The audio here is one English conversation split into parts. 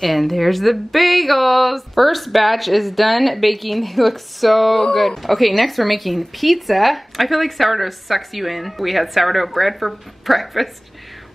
And there's the bagels. First batch is done baking. They look so good. Okay, next we're making pizza. I feel like sourdough sucks you in. We had sourdough bread for breakfast.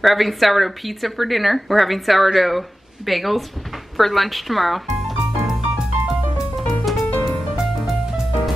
We're having sourdough pizza for dinner. We're having sourdough bagels for lunch tomorrow.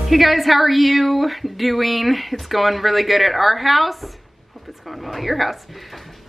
Hey guys, how are you doing? It's going really good at our house. Hope it's going well at your house.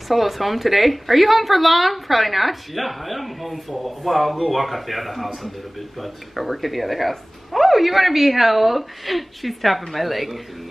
Solo's home today. Are you home for long? Probably not. Yeah, I am home for, well, I'll go walk at the other house a little bit, but. Or work at the other house. Oh, you want to be held? She's tapping my leg.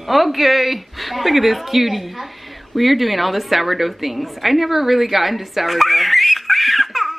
Okay. Look at this cutie. We are doing all the sourdough things. I never really got into sourdough.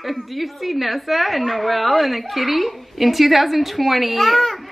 Do you see Nessa and Noelle and the kitty? In 2020,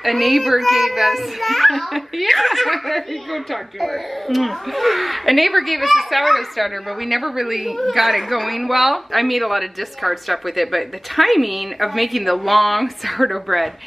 a neighbor gave us, yeah, go talk to her. A neighbor gave us a sourdough starter, but we never really got it going well. I made a lot of discard stuff with it, but the timing of making the long sourdough bread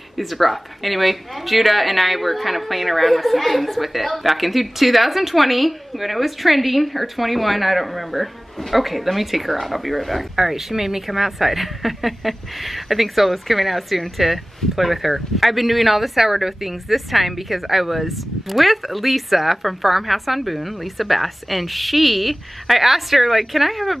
is rough. Anyway, Judah and I were kind of playing around with some things with it back in 2020 when it was trending, or 21, I don't remember. Okay, let me take her out. I'll be right back. All right, she made me come outside. I think Solo's coming out soon to play with her. I've been doing all the sourdough things this time because I was with Lisa from Farmhouse on Boone, Lisa Bass, and she, I asked her like, can I have a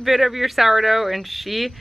bit of your sourdough? And she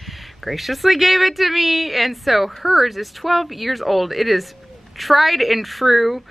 graciously gave it to me. And so hers is 12 years old. It is tried and true.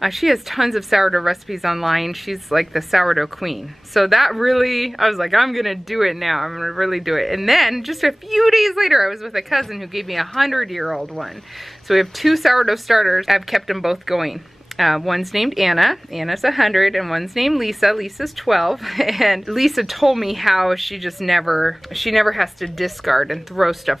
Uh, she has tons of sourdough recipes online. She's like the sourdough queen. So that really, I was like, I'm gonna do it now. I'm gonna really do it. And then just a few days later, I was with a cousin who gave me a hundred year old one. So we have two sourdough starters. I've kept them both going. Uh, one's named Anna, Anna's 100, and one's named Lisa, Lisa's 12. And Lisa told me how she just never, she never has to discard and throw stuff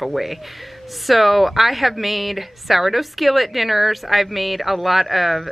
away. So I have made sourdough skillet dinners. I've made a lot of,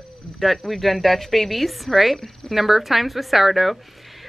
we've done Dutch babies, right? Number of times with sourdough.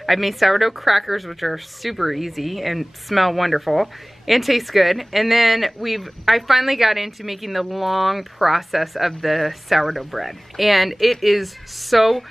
I've made sourdough crackers, which are super easy and smell wonderful and taste good. And then we've, I finally got into making the long process of the sourdough bread. And it is so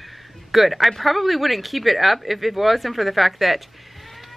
good. I probably wouldn't keep it up if it wasn't for the fact that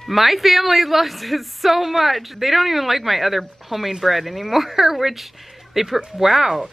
my family loves it so much. They don't even like my other homemade bread anymore, which they, put. wow.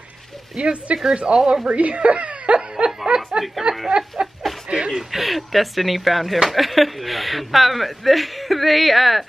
You have stickers all over you. Destiny found him. um, they, they, uh,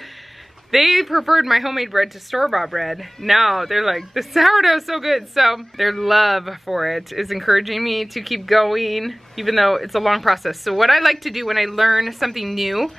they preferred my homemade bread to store-bought bread. Now they're like, the sourdough's so good. So their love for it is encouraging me to keep going, even though it's a long process. So what I like to do when I learn something new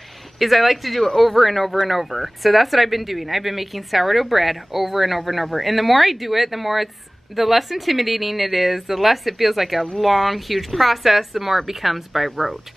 is I like to do it over and over and over. So that's what I've been doing. I've been making sourdough bread over and over and over. And the more I do it, the more it's, the less intimidating it is, the less it feels like a long, huge process, the more it becomes by rote,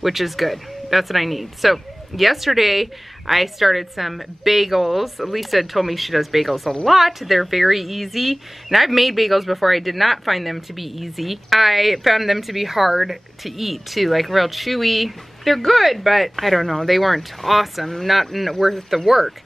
which is good. That's what I need. So yesterday, I started some bagels. Lisa told me she does bagels a lot. They're very easy. And I've made bagels before. I did not find them to be easy. I found them to be hard to eat too, like real chewy. They're good, but I don't know. They weren't awesome, not worth the work.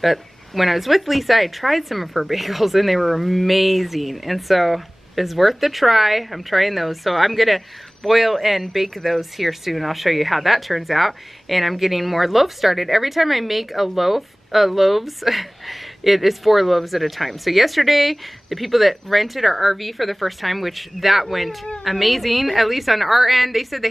But when I was with Lisa, I tried some of her bagels and they were amazing. And so it's worth the try. I'm trying those. So I'm gonna boil and bake those here soon. I'll show you how that turns out. And I'm getting more loaves started. Every time I make a loaf, uh, loaves, it is four loaves at a time. So yesterday, the people that rented our RV for the first time, which that went amazing, at least on our end, they said they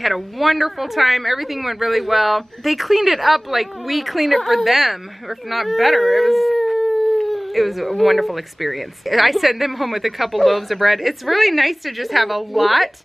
had a wonderful time. Everything went really well. They cleaned it up like we cleaned it for them, or if not better. It was it was a wonderful experience. I sent them home with a couple loaves of bread. It's really nice to just have a lot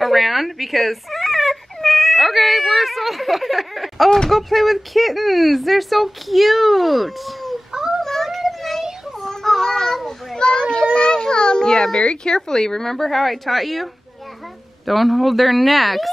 around because okay we're so oh go play with kittens they're so cute yeah very carefully remember how I taught you don't hold their necks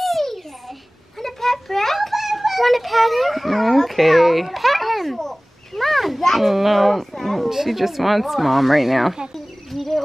Want to pet him? Okay. Pet him. On. No, she just wants mom right now.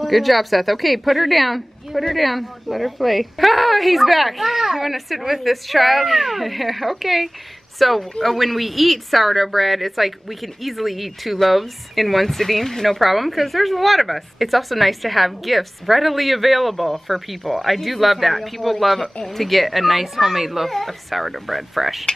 Good job, Seth. Okay, put her down. Put her down. Let her play. Ah, he's back. I want to sit with this child. okay. So uh, when we eat sourdough bread, it's like we can easily eat two loaves in one sitting, no problem, because there's a lot of us. It's also nice to have gifts readily available for people. I do love that. People love to get a nice homemade loaf of sourdough bread fresh.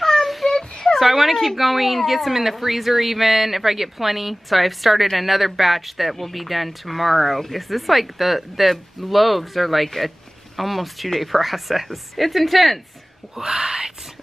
So I want to keep going, get some in the freezer even if I get plenty. So I've started another batch that will be done tomorrow. Is this like the the loaves are like a almost two day process. It's intense. What?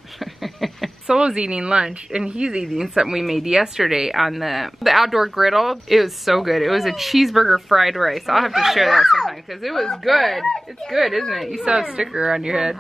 Solo's eating lunch and he's eating something we made yesterday on the, the outdoor griddle. It was so good. It was a cheeseburger fried rice. I'll have to share that sometime because it was good. It's good, isn't it? You saw a sticker on your head.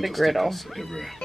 the griddle.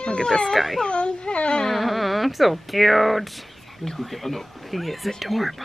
Look at this guy. Mm, so cute. He is adorable.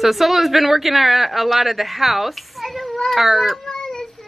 So Solo's been working a, a lot of the house. Our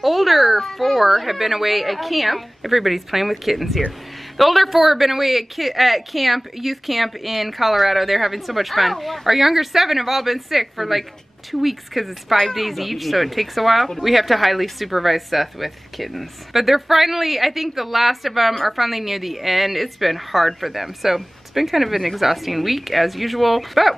older four have been away at camp. Everybody's playing with kittens here. The older four have been away at, at, camp, youth camp in Colorado. They're having so much fun. Oh, our younger seven have all been sick for like two weeks because it's five days each, so it takes a while. We have to highly supervise Seth with kittens. But they're finally, I think the last of them are finally near the end. It's been hard for them. So it's been kind of an exhausting week as usual, but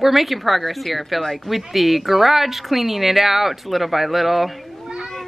we're making progress here, I feel like. With the garage, cleaning it out little by little,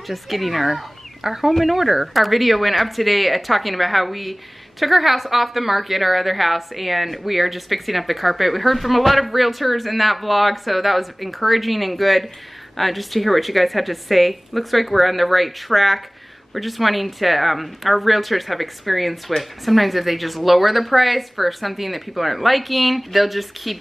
just getting our, our home in order. Our video went up today at talking about how we took our house off the market, our other house, and we are just fixing up the carpet. We heard from a lot of realtors in that vlog, so that was encouraging and good uh, just to hear what you guys had to say. Looks like we're on the right track. We're just wanting to, um, our realtors have experience with, sometimes if they just lower the price for something that people aren't liking, they'll just keep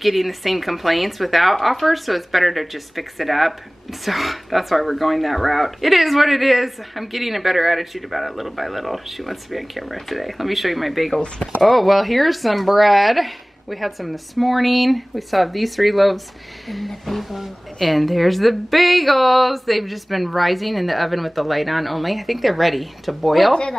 getting the same complaints without offers, so it's better to just fix it up. So that's why we're going that route. It is what it is. I'm getting a better attitude about it little by little. She wants to be on camera today. Let me show you my bagels. Oh, well, here's some bread. We had some this morning. We saw these three loaves. And the bagels. And there's the bagels. They've just been rising in the oven with the light on only. I think they're ready to boil Wait, the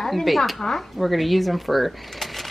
and bake. hot? We're gonna use them for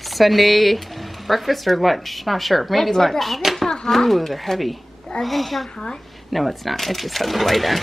Sunday breakfast or lunch. Not sure, maybe Wait, lunch. the oven's not hot? Ooh, they're heavy. The oven's not hot? No, it's not. It just has the light on.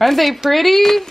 Aren't they pretty?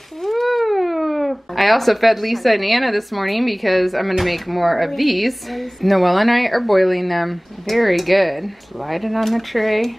I also fed Lisa and Anna this morning because I'm gonna make more of these. Noelle and I are boiling them. Very good. Slide it on the tray.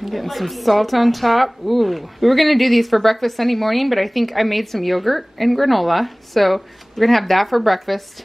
I'm getting some salt on top. Ooh. We were gonna do these for breakfast Sunday morning, but I think I made some yogurt and granola. So we're gonna have that for breakfast.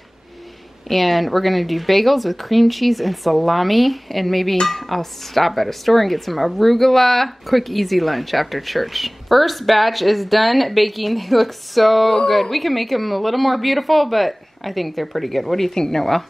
And we're gonna do bagels with cream cheese and salami. And maybe I'll stop at a store and get some arugula. Quick, easy lunch after church. First batch is done baking. They look so good. We can make them a little more beautiful, but I think they're pretty good. What do you think, Noelle?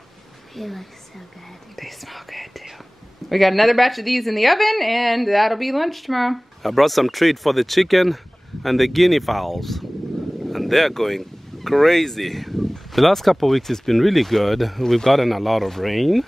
It looks so good. They smell good too. We got another batch of these in the oven and that'll be lunch tomorrow. I brought some treat for the chicken and the guinea fowls, and they're going crazy. The last couple weeks it's been really good. We've gotten a lot of rain,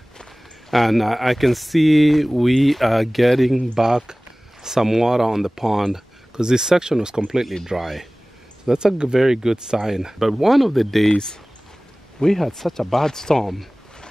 and uh, I can see we are getting back some water on the pond because this section was completely dry. That's a very good sign. But one of the days we had such a bad storm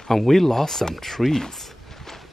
and we lost some trees.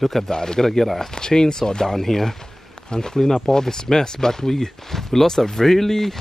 Look at that. We're gonna get a chainsaw down here and clean up all this mess. But we we lost a really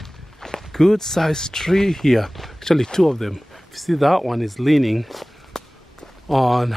good sized tree here. Actually two of them. You see that one is leaning on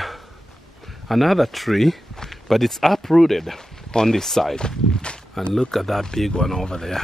another tree, but it's uprooted on this side. And look at that big one over there.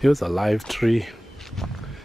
Here's a live tree.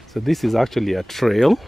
So this is actually a trail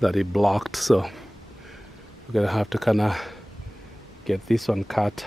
that it blocked. So we're gonna have to kind of get this one cut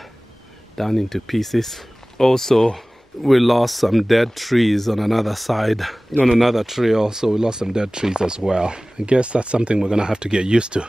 down into pieces. Also, we lost some dead trees on another side, on another trail, so we lost some dead trees as well. I guess that's something we're gonna have to get used to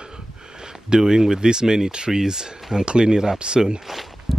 doing with this many trees and clean it up soon.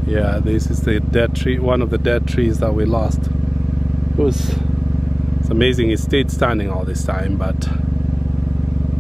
Yeah, this is the dead tree, one of the dead trees that we lost. It was, it's amazing it stayed standing all this time, but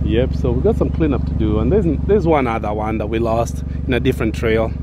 Yep, so we got some cleanup to do, and there's there's one other one that we lost in a different trail,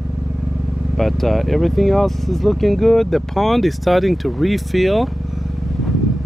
but uh, everything else is looking good. The pond is starting to refill.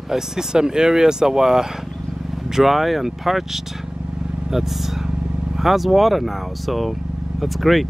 I see some areas that were dry and parched. That's has water now, so that's great.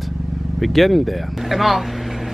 We're getting there. I'm all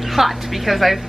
hot because I've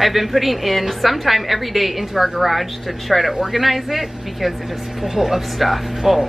I've been putting in some time every day into our garage to try to organize it because it is full of stuff, full,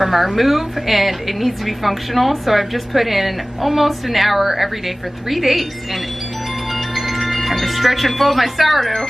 from our move and it needs to be functional. So I've just put in almost an hour every day for three days and I'm just stretch and fold my sourdough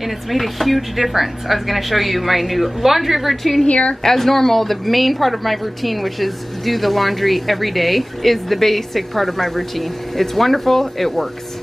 and it's made a huge difference. I was gonna show you my new laundry routine here. As normal, the main part of my routine, which is do the laundry every day, is the basic part of my routine. It's wonderful, it works.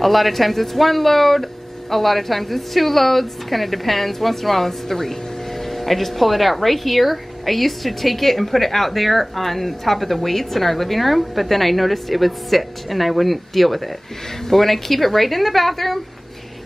A lot of times it's one load, a lot of times it's two loads, kind of depends. Once in a while it's three. I just pull it out right here. I used to take it and put it out there on top of the weights in our living room, but then I noticed it would sit and I wouldn't deal with it. But when I keep it right in the bathroom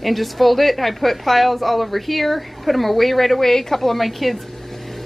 and just fold it, I put piles all over here, put them away right away. A couple of my kids,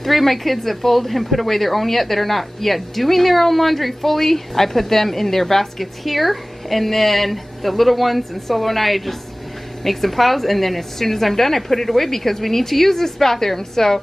three of my kids that fold and put away their own yet that are not yet doing their own laundry fully, I put them in their baskets here. And then the little ones and Solo and I just make some piles and then as soon as I'm done I put it away because we need to use this bathroom so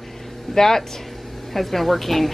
that has been working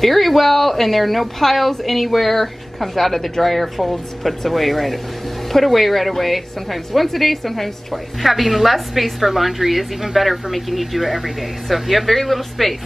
very well and there are no piles anywhere. Comes out of the dryer folds puts away right put away right away sometimes once a day sometimes twice. Having less space for laundry is even better for making you do it every day. So if you have very little space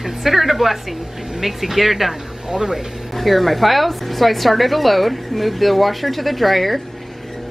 consider it a blessing. It makes you get it done all the way. Here are my piles. So I started a load moved the washer to the dryer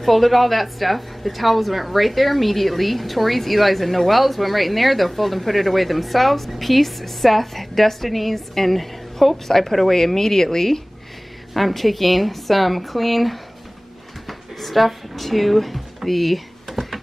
folded all that stuff. The towels went right there immediately. Tori's, Eli's, and Noelle's went right in there. They'll fold and put it away themselves. Peace, Seth, Destiny's, and Hope's I put away immediately. I'm taking some clean stuff to the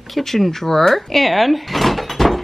kitchen drawer. And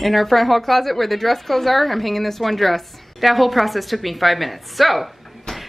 in our front hall closet where the dress clothes are, I'm hanging this one dress. That whole process took me five minutes. So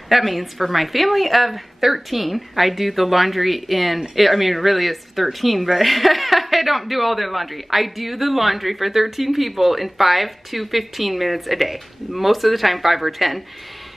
that means for my family of 13, I do the laundry in, I mean, it really is 13, but I don't do all their laundry. I do the laundry for 13 people in 5 to 15 minutes a day. Most of the time, 5 or 10.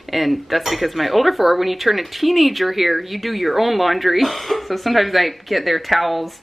And that's because my older four, when you turn a teenager here, you do your own laundry. So sometimes I get their towels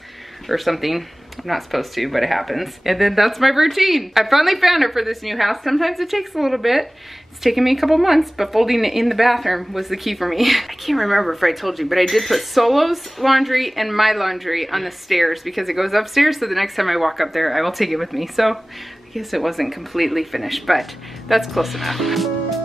or something I'm not supposed to, but it happens. And then that's my routine. I finally found it for this new house. Sometimes it takes a little bit. It's taken me a couple months, but folding it in the bathroom was the key for me. I can't remember if I told you, but I did put Solo's laundry and my laundry on the stairs because it goes upstairs, so the next time I walk up there, I will take it with me. So I guess it wasn't completely finished, but that's close enough.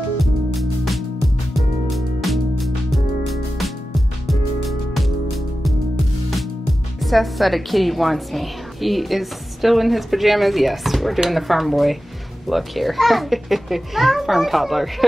Seth said a kitty wants me. He is still in his pajamas. Yes, we're doing the farm boy look here. farm toddler.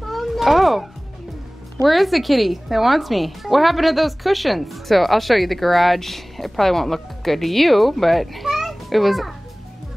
oh, oh where is the kitty that wants me? What happened to those cushions? So I'll show you the garage. It probably won't look good to you, but it was,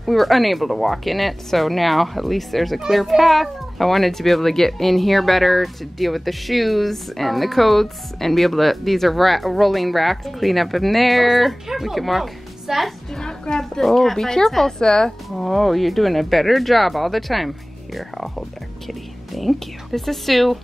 we were unable to walk in it. So now at least there's a clear path I wanted to be able to get in here better to deal with the shoes and the coats and be able to, these are ra rolling racks, clean up in there. Oh, we can walk. No. Seth, do not grab the Oh, be careful, Seth. Oh, you're doing a better job all the time. Here, I'll hold that kitty. Thank you. This is Sue.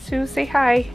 Sue, say hi.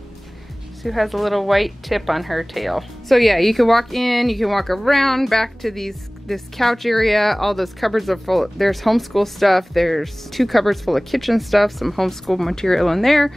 Sue has a little white tip on her tail. So yeah, you can walk in, you can walk around back to these this couch area. All those cupboards are full. There's homeschool stuff. There's two cupboards full of kitchen stuff, some homeschool material in there.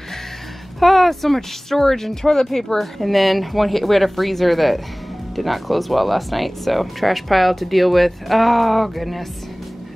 Oh, so much storage and toilet paper. And then one hit, we had a freezer that did not close well last night, so trash pile to deal with. Oh goodness.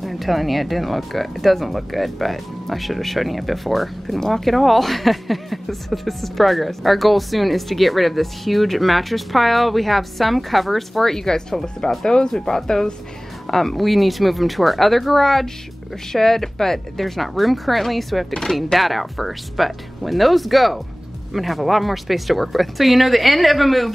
I'm telling you, it didn't look good. It doesn't look good, but I should have shown you it before. Couldn't walk at all. so this is progress. Our goal soon is to get rid of this huge mattress pile. We have some covers for it. You guys told us about those. We bought those. Um, we need to move them to our other garage shed, but there's not room currently, so we have to clean that out first. But when those go, I'm gonna have a lot more space to work with. So you know the end of a move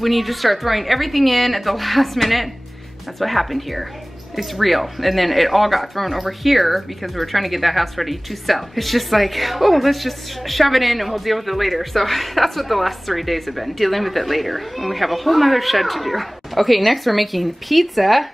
when you just start throwing everything in at the last minute, that's what happened here. It's real. And then it all got thrown over here because we were trying to get that house ready to sell. It's just like, oh, let's just shove it in and we'll deal with it later. So that's what the last three days have been, dealing with it later. And we have a whole nother shed to do. Okay, next we're making pizza.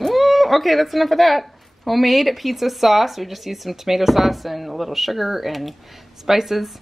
Ooh, okay, that's enough of that. Homemade pizza sauce. We just used some tomato sauce and a little sugar and spices.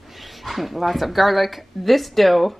Lots of garlic. This dough,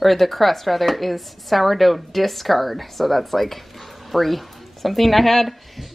or the crust rather, is sourdough discard. So that's like free something I had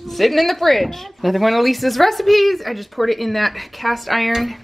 sitting in the fridge. Another one of Lisa's recipes. I just poured it in that cast iron.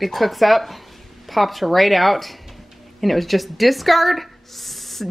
It cooks up, pops right out, and it was just discard,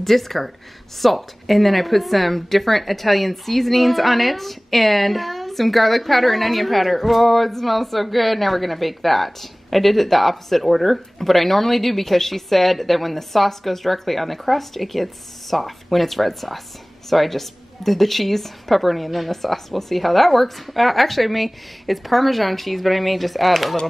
discard, salt. And then I put some different Italian seasonings on it and some garlic powder and onion powder. Oh, it smells so good. Now we're gonna bake that. I did it the opposite order, but I normally do because she said that when the sauce goes directly on the crust, it gets soft when it's red sauce. So I just did the cheese, pepperoni, and then the sauce. We'll see how that works. Uh, actually, I may, it's Parmesan cheese, but I may just add a little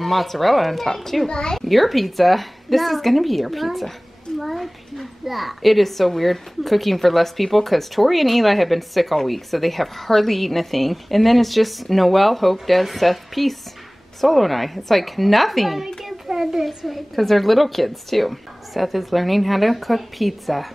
mozzarella on top too. Your pizza. This is gonna be your pizza. My pizza. It is so weird cooking for less people because Tori and Eli have been sick all week, so they have hardly eaten a thing. And then it's just Noelle, Hope, Des, Seth, Peace, Solo, and I. It's like nothing I can put this way. because they're little kids too. Seth is learning how to cook pizza.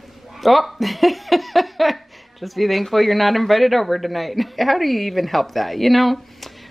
Oh! just be thankful you're not invited over tonight. How do you even help that, you know?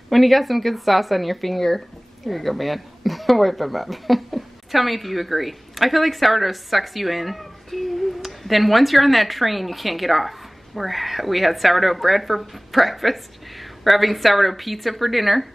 When you got some good sauce on your finger. Here you go, man. Wipe them up. Tell me if you agree. I feel like sourdough sucks you in. Then once you're on that train, you can't get off. We're, we had sourdough bread for breakfast. We're having sourdough pizza for dinner.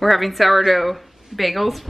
We're having sourdough bagels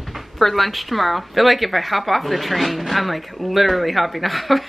for lunch tomorrow. I feel like if I hop off the train, I'm like literally hopping off.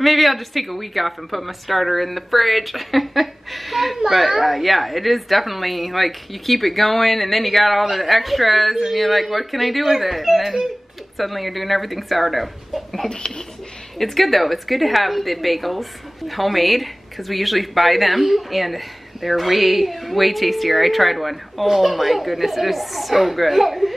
Maybe I'll just take a week off and put my starter in the fridge. but uh, yeah, it is definitely like you keep it going and then you got all the extras and you're like, what can I do with it? And then suddenly you're doing everything sourdough. it's good though. It's good to have the bagels homemade because we usually buy them and they're way, way tastier. I tried one. Oh my goodness, it is so good.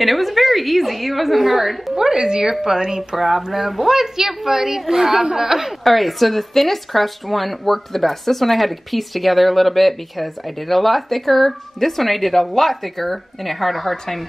And it was very easy, it wasn't hard. What is your funny problem? What's your funny problem? All right, so the thinnest crust one worked the best. This one I had to piece together a little bit because I did it a lot thicker. This one I did a lot thicker and it had a hard time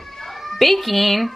baking.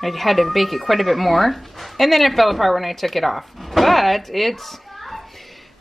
I had to bake it quite a bit more. And then it fell apart when I took it off. But it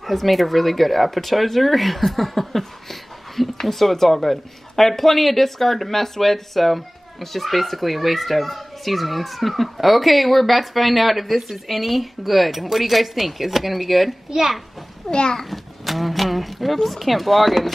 has made a really good appetizer. so it's all good. I had plenty of discard to mess with, so it's just basically a waste of seasonings. okay, we're about to find out if this is any good. What do you guys think? Is it gonna be good? Yeah. Yeah. Mm-hmm. Oops, can't vlog and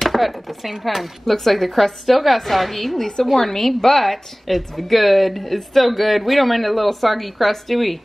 cut at the same time. Looks like the crust still got soggy. Lisa warned me, but it's good. It's still good. We don't mind a little soggy crust, do we?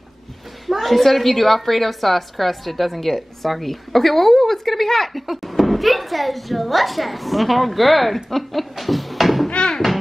She said if you do Alfredo sauce crust, it doesn't get soggy. Okay, whoa, whoa it's gonna be hot. Pizza is delicious. oh, good.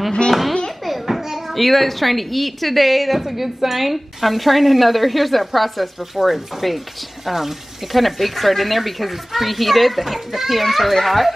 Mm-hmm. Eli's trying to eat today. That's a good sign. I'm trying another. Here's that process before it's baked. Um, it kind of bakes right in there because it's preheated. The, the pan's really hot.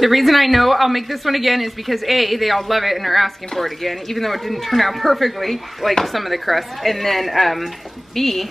The reason I know I'll make this one again is because A, they all love it and are asking for it again, even though it didn't turn out perfectly, like some of the crust. And then um, B,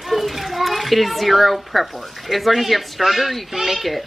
it is zero prep work. As long as you have starter, you can make it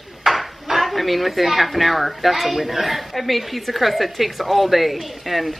I mean, within half an hour, that's a winner. I've made pizza crust that takes all day and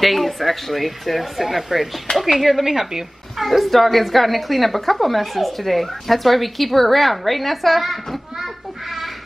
days actually to sit in the fridge. Okay, here, let me help you. This dog has gotten to clean up a couple messes today. That's why we keep her around, right Nessa?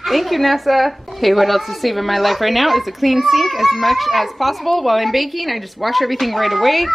Thank you, Nessa. Okay, what else is saving my life right now is a clean sink as much as possible. While I'm baking, I just wash everything right away.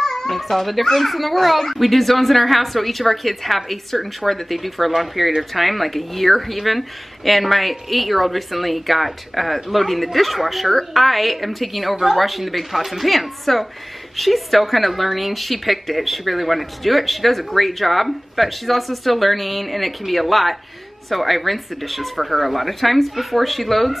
Makes all the difference in the world. We do zones in our house, so each of our kids have a certain chore that they do for a long period of time, like a year even. And my eight-year-old recently got uh, loading the dishwasher. I am taking over washing the big pots and pans. So she's still kind of learning. She picked it. She really wanted to do it. She does a great job, but she's also still learning and it can be a lot. So I rinse the dishes for her a lot of times before she loads.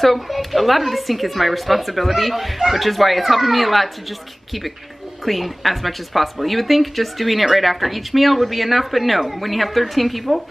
So a lot of the sink is my responsibility, which is why it's helping me a lot to just keep it clean as much as possible. You would think just doing it right after each meal would be enough, but no. When you have 13 people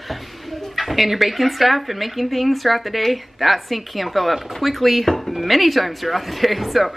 and you're baking stuff and making things throughout the day, that sink can fill up quickly many times throughout the day. So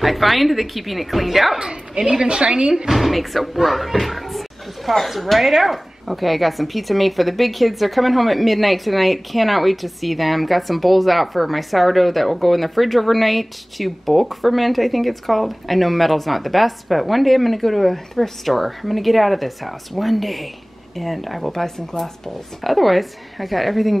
I find that keeping it cleaned out and even shining makes a world of difference. Just pops right out. Okay, I got some pizza made for the big kids. They're coming home at midnight tonight. Cannot wait to see them. Got some bowls out for my sourdough that will go in the fridge overnight to bulk ferment, I think it's called. I know metal's not the best, but one day I'm gonna go to a thrift store. I'm gonna get out of this house, one day, and I will buy some glass bowls. Otherwise, I got everything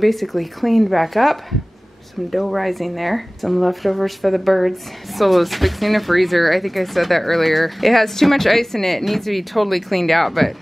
basically cleaned back up some dough rising there. Some leftovers for the birds. Solo's fixing the freezer. I think I said that earlier. It has too much ice in it. It needs to be totally cleaned out, but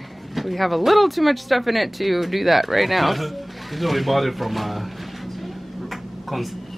we have a little too much stuff in it to do that right now. you know, we bought it from uh,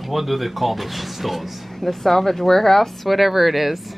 what do they call those stores? The salvage warehouse, whatever it is.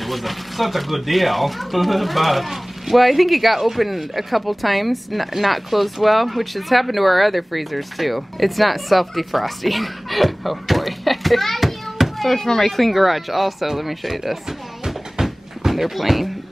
It was a, such a good deal, but Well, I think it got opened a couple times, not, not closed well, which has happened to our other freezers too. It's not self-defrosting. oh boy. so much for my clean garage. Also, let me show you this. They're playing.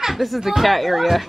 This is the, this is the cat area.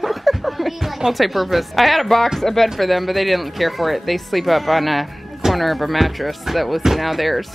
Multi-purpose. I had a box, a bed for them, but they didn't care for it. They sleep up on a corner of a mattress that was now theirs.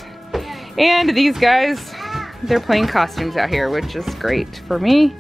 And these guys, they're playing costumes out here, which is great for me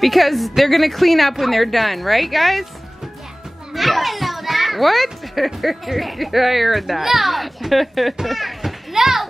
because they're gonna clean up when they're done, right guys? What? I heard that. No, no.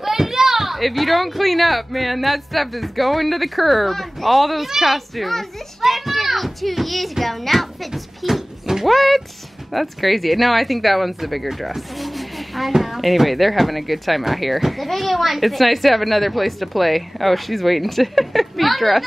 If you don't clean up, man, that stuff is going to the curb. All those costumes. Mom, this fit me two years ago. Now it fits Peace. What? That's crazy. No, I think that one's the bigger dress. I know. Anyway, they're having a good time out here. The bigger one It's nice to have another place to play. Oh, she's waiting to be dressed.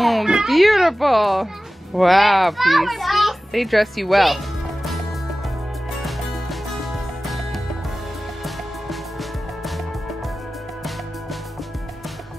Oh, it's beautiful. Wow, Peace. They dress you well.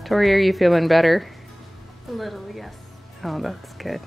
Tori, are you feeling better? A little, yes. Oh, that's good.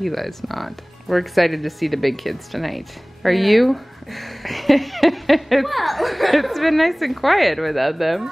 Eli's not. We're excited to see the big kids tonight. Are you? it's, it's been nice and quiet without them.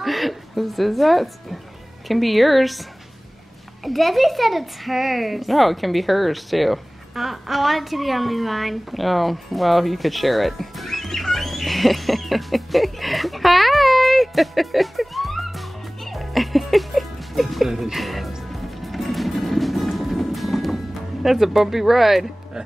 Whose is that? Can be yours. Desi said it's hers. Oh, it can be hers too. I, I want it to be only mine. Oh, well, you could share it. Hi! That's a bumpy ride.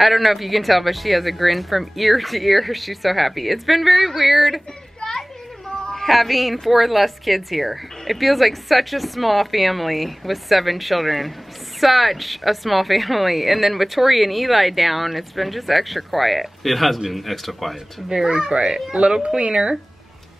I don't know if you can tell, but she has a grin from ear to ear. She's so happy. It's been very weird having four less kids here. It feels like such a small family with seven children. Such a small family. And then with Tori and Eli down, it's been just extra quiet. It has been extra quiet. Very quiet. A little cleaner.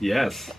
Yes.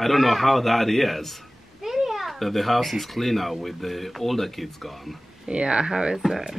I don't know how that is. Video. That the house is cleaner with the older kids gone. Yeah, how is that?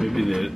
Maybe the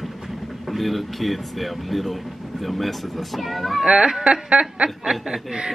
little kids, they have little, their messes are smaller.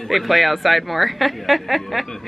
they play outside more. yeah, they do.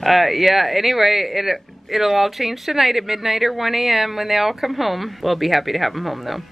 Uh, yeah, anyway, it, it'll all change tonight at midnight or 1 a.m. when they all come home. We'll be happy to have them home though.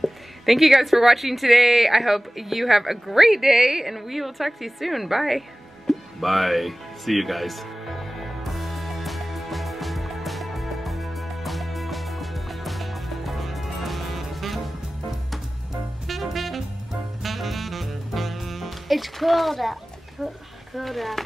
Thank you guys for watching today. I hope you have a great day and we will talk to you soon. Bye. Bye. See you guys. It's curled up. Cur- Curled up.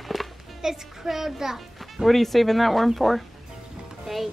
It's curled up. What are you saving that worm for? Bait.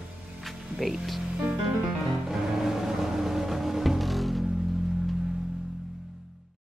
Bait.